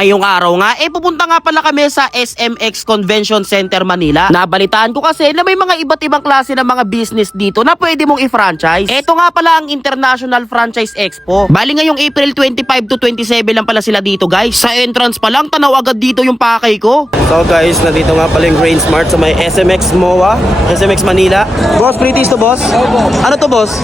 Ngayong araw nga, eh pupunta nga pala kami sa SMX Convention Center Manila. Nabalitaan ko kasi na may mga iba't ibang klase ng mga business dito na pwede mong i-franchise. Ito nga pala ang International Franchise Expo. Bali ngayong April 25 to 27 lang pala sila dito guys. Sa entrance pa lang, tanaw agad dito yung pakay ko. So guys, nandito nga pala yung Grain Smart sa may SMX MOA, SMX Manila. Boss, pretty to boss? Opo. Ano to boss?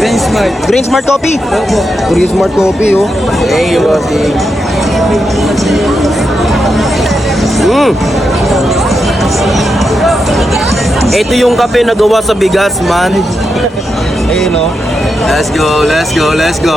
Green Smart. Green Smart Coffee? Opo. Green Smart Coffee oh. Hey, bossing. Mm. Ito yung kape na gawa sa bigas man. Ayun oh. Let's go, let's go, let's go.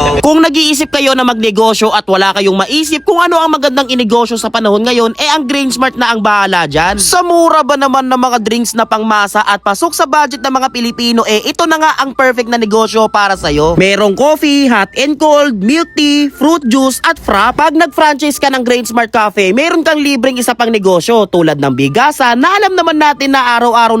Kung nag-iisip kayo na magnegosyo at wala kayong maisip kung ano ang magandang inegosyo sa panahon ngayon, eh ang Grain Smart na ang bahala dyan. Sa mura ba naman ng mga drinks na pangmasa at pasok sa budget ng mga Pilipino, eh ito na nga ang perfect na negosyo para sa'yo. Merong coffee, hot and cold, milk tea, fruit juice at frap. Pag nag-franchise ka ng Grain Smart Cafe, meron kang libreng isa pang negosyo tulad ng bigasan na alam naman natin na araw-araw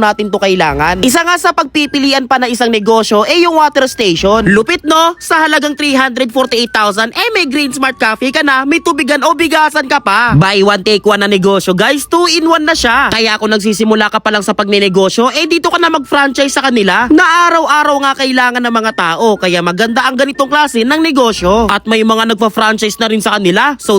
natin to kailangan. Isa nga sa pagpipilian pa na isang negosyo, eh yung water station. Lupit no? Sa halagang 348,000, eh may Green Smart Cafe ka na, may tubigan o bigasan ka pa. Buy one take one na negosyo guys, 2 in 1 na siya. Kaya kung nagsisimula ka pa lang sa pagnenegosyo, eh dito ka na mag-franchise sa kanila na araw-araw nga kailangan ng mga tao. Kaya maganda ang ganitong klase ng negosyo. At may mga nagpa-franchise na rin sa kanila. So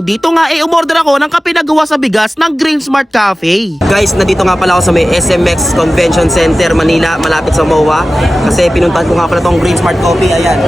dito nga eh umorder ako ng kape na gawa sa bigas ng Green Smart Cafe. Guys, nandito nga pala ako sa may SMX Convention Center Manila, malapit sa MOA. Kasi pinuntahan ko nga pala tong Green Smart Coffee, ayan.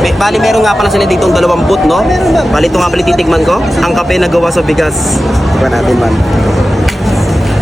May, bali, meron nga pala sila ditong dalawang booth, no? Bali, ito nga pala titigman ko. Ang kape na gawa sa bigas. Tignan natin man.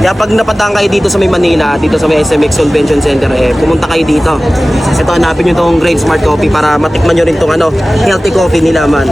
Kaya pag napadaan kayo dito sa may Manila, dito sa may SMX Convention Center, eh, pumunta kayo dito. Ito, hanapin nyo tong Green Smart Coffee para matikman nyo rin tong ano, healthy coffee nila, man.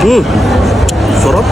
Mm. Sarap.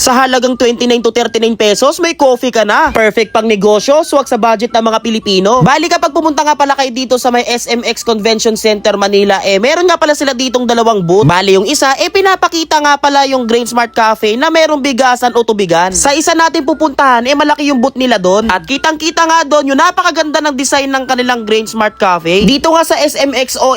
Sa halagang 29 to 39 pesos, may coffee ka na. Perfect pang negosyo, swak sa budget ng mga Pilipino. Bali kapag pumunta nga pala kayo dito sa may SMX Convention Center Manila, eh meron nga pala sila ditong dalawang booth. Bali yung isa, eh pinapakita nga pala yung Grain Smart Cafe na merong bigasan o tubigan. Sa isa natin pupuntahan, eh malaki yung booth nila doon. At kitang-kita nga doon yung napakaganda ng design ng kanilang Grain Smart Cafe. Dito nga sa SMX o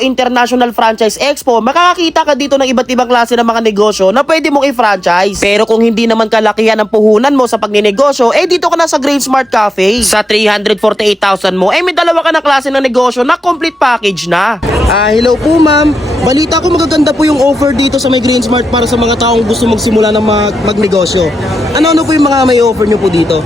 International Franchise Expo, makakakita ka dito ng iba't ibang klase ng mga negosyo na pwede mong i-franchise. Pero kung hindi naman kalakihan ang puhunan mo sa pagnenegosyo, eh dito ka na sa Grain Smart Cafe. Sa 348,000 mo, eh may dalawa ka na klase ng negosyo na complete package na. Ah, hello po ma'am. Balita ko magaganda po yung offer dito sa may Green Smart para sa mga taong gusto magsimula ng mag magnegosyo. Ano-ano po yung mga may offer nyo po dito?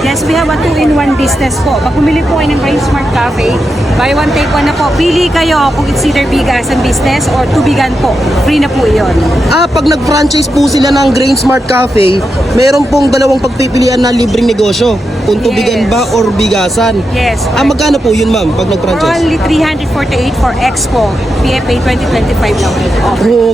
Yes, we have a two-in-one business po. Pag bumili po kayo ng Green Smart Cafe, buy one, take one na po. Pili kayo kung it's either bigasan business or tubigan po. Free na po iyon. Ah, pag nag-franchise po sila ng Grain Smart Cafe, meron pong dalawang pagpipilian na libreng negosyo. Kung tubigan Yes. ba or bigasan. Yes. Ah, magkano po yun ma'am pag nag-franchise? only 348 for Expo. PFA 2025 lang ito.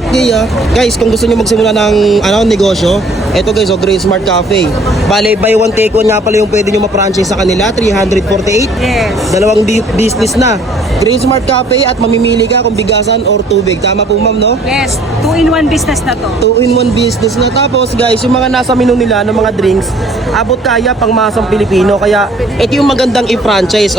Okay ah. Guys, kung gusto niyo magsimula ng ano, negosyo, eto guys, oh, Green Smart Cafe. Bale, buy one take one nga pala yung pwede niyo ma-franchise sa kanila, 348. Yes. Dalawang business na. Green Smart Cafe at mamimili ka kung bigasan or tubig. Tama po ma'am, no? Yes, two-in-one business na to. Two-in-one business na. Tapos guys, yung mga nasa menu nila ng mga drinks, abot kaya pang masang Pilipino. Kaya ito yung magandang i-franchise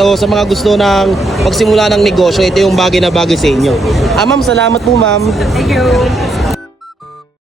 o sa mga gusto ng magsimula ng negosyo, ito yung bagay na bagay sa inyo. Ah ma'am, salamat po ma'am. Thank you.